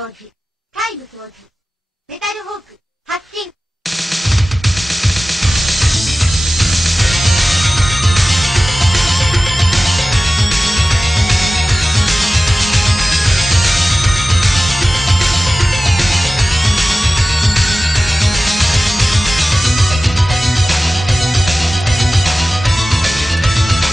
教授、タイム教授、メタルホーク、